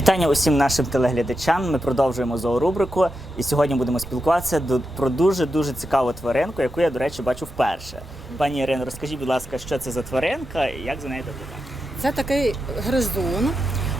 Вітання усім нашим телеглядачам. Ми продовжуємо зоорубрику. І сьогодні будемо спілкуватися про дуже дуже цікаву тваринку, яку я, до речі, бачу вперше. Пані Ірино, розкажіть, будь ласка, що це за тваринка і як за нею доглядати? Це такий гризун,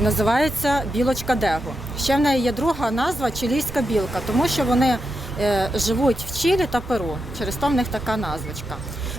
називається білочка Дего. Ще в неї є друга назва чилійська білка, тому що вони е, живуть в Чилі та Перу. Через то в них така назвочка.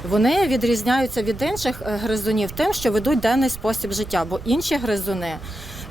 Вони відрізняються від інших е, гризунів тим, що ведуть денний спосіб життя, бо інші гризуни.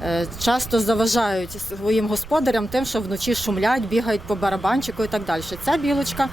Е, Часто заважають своїм господарям тим, що вночі шумлять, бігають по барабанчику і так далі. Ця білочка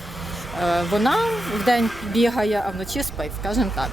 Е, Вона вдень бігає, а вночі спить, скажімо так.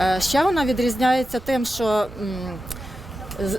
Е, Ще вона відрізняється тим, що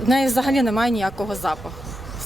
в неї взагалі немає ніякого запаху,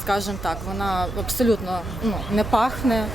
скажімо так. Вона абсолютно ну, не пахне.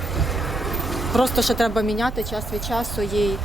Просто ще треба міняти час від часу їй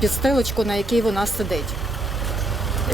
підстилочку, на якій вона сидить.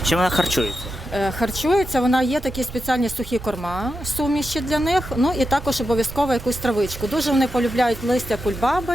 Чим вона харчується? Е, Харчується, вона є такі спеціальні сухі корма, суміші для них. Ну і також обов'язково якусь травичку. Дуже вони полюбляють листя кульбаби.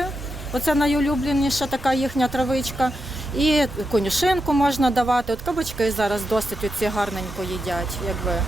Оце найулюбленіша така їхня травичка. І конюшинку можна давати. От кабачки зараз досить оці гарненько їдять. Якби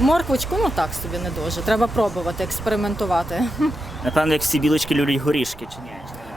морквочку, ну так собі не дуже. Треба пробувати, експериментувати. Напевно, як всі білочки люблять горішки чи ні?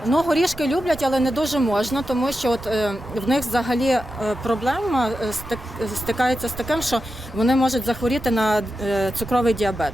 Ну, горішки люблять, але не дуже можна, тому що от, е, в них взагалі е, проблема е, стикається з таким, що вони можуть захворіти на е, цукровий діабет.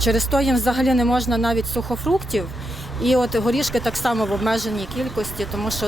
Через то їм взагалі не можна навіть сухофруктів. І от горішки так само в обмеженій кількості, тому що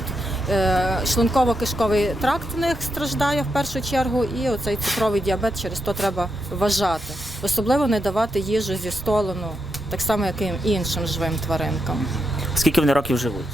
е, шлунково-кишковий тракт в них страждає в першу чергу, і оцей цукровий діабет через то треба вважати. Особливо не давати їжу зі столу, ну, так само, як і іншим живим тваринкам. Скільки вони років живуть?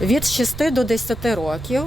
Від 6 до 10 років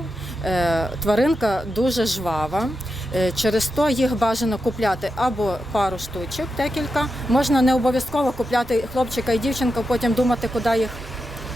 е, тваринка дуже жвава. Е, Через то їх бажано купляти або пару штучок, декілька. Можна не обов'язково купляти хлопчика і дівчинка, потім думати, куди їх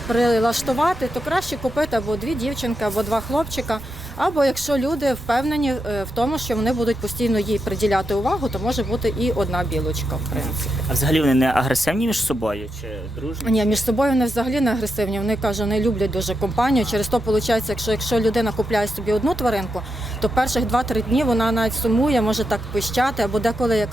прилаштувати, то краще купити або дві дівчинки, або два хлопчика. Або якщо люди впевнені е, в тому, що вони будуть постійно їй приділяти увагу, то може бути і одна білочка, в принципі. А взагалі вони не агресивні між собою чи дружні? Ні, між собою вони взагалі не агресивні. Вони кажуть, вони люблять дуже компанію. Через то виходить, якщо, якщо людина купляє собі одну тваринку, то перших 2-3 дні вона навіть сумує, може так пищати. Або деколи як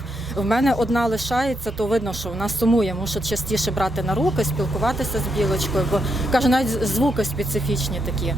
в мене одна лишається, то видно, що вона сумує, мусить частіше брати на руки, спілкуватися з білочкою. Бо каже, навіть звуки специфічні такі,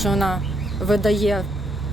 що вона видає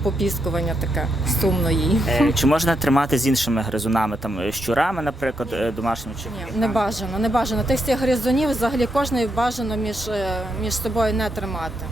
попіскування таке сумно їй. Е, Чи можна тримати з іншими гризунами, там е, щурами, наприклад, е, домашніми чи Ні, не бажано, не бажано. Тих всіх гризунів взагалі кожної бажано між, е, між собою не тримати.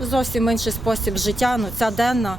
Зовсім інший спосіб життя, ну ця денна,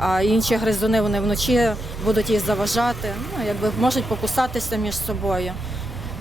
а інші гризуни вони вночі будуть їй заважати, ну, якби можуть покусатися між собою.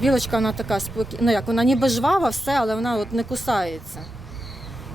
Білочка вона така спокійна, ну як вона ніби жвава, все, але вона от не кусається.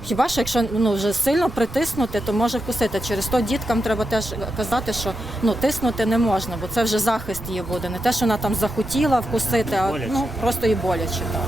Хіба що якщо ну, вже сильно притиснути, то може вкусити. Через то діткам треба теж казати, що ну, тиснути не можна, бо це вже захист її буде. Не те, що вона там захотіла вкусити, а Боляче. ну, просто і боляче. Так.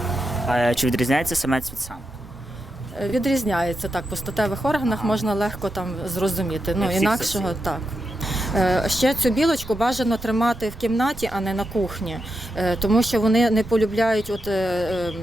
А чи відрізняється самець від самки? Е, Відрізняється так, по статевих органах можна легко там зрозуміти. Ну, всіх інакшого сусідів. так. Е, Ще цю білочку бажано тримати в кімнаті, а не на кухні, е, тому що вони не полюбляють от, е, е,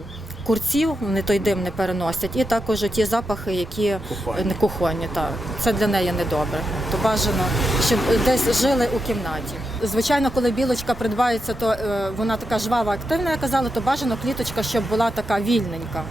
курців, вони той дим не переносять, і також ті запахи, які не кухонні. Так. Це для неї недобре. То бажано, щоб десь жили у кімнаті. Звичайно, коли білочка придбається, то е, вона така жвава, активна, я казала, то бажано кліточка, щоб була така вільненька.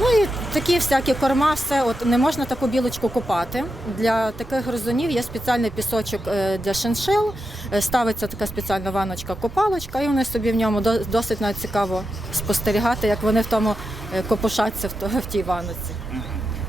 Ну і такі всякі корма, все от не можна таку білочку купати. Для таких гризунів є спеціальний пісочок е, для шиншил. Е, Ставиться така спеціальна ваночка копалочка, і вони собі в ньому до- досить навіть цікаво спостерігати, як вони в тому копушаться копошаться в, тій ваночці.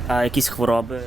А якісь хвороби е?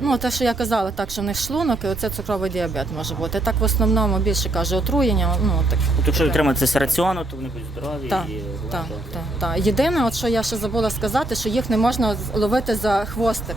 Ну, те, що я казала, так, що в них шлунок і оце цукровий діабет може бути. Так в основному більше каже отруєння. Ну, так, От якщо таке. утриматися раціону, то вони будуть здорові Так, і Так, так, так. Єдине, от що я ще забула сказати, що їх не можна ловити за хвостик.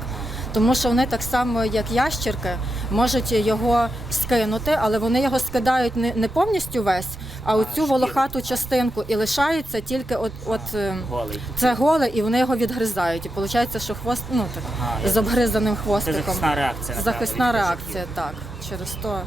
Тому що вони так само, як ящірки, можуть його скинути, але вони його скидають не повністю весь, а оцю волохату частинку і лишається тільки от, от е, Голий. це голе, і вони його відгризають. І виходить, що хвост ну так Ага, з обгризаним Це хвостиком. захисна реакція. напевно, Захисна реакція, так. Через то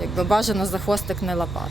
якби бажано за хвостик не лапати.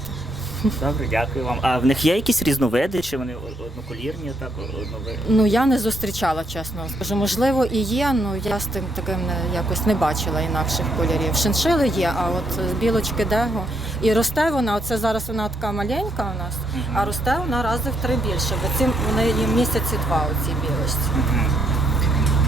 Добре, дякую вам. А в них є якісь різновиди, чи вони од- одноколірні, так одновиди? Ну я не зустрічала, чесно скажу. Можливо, і є, але я з тим таким не якось не бачила інакших кольорів. Шиншили є, а от е, білочки дего. І росте вона, оце зараз вона така маленька у нас, а росте вона рази в три більше, бо ці вони їм місяці два у цій білочці.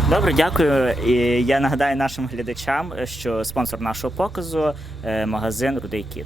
Добре, дякую. І я нагадаю нашим глядачам, що спонсор нашого показу е, магазин Рудий Кіт.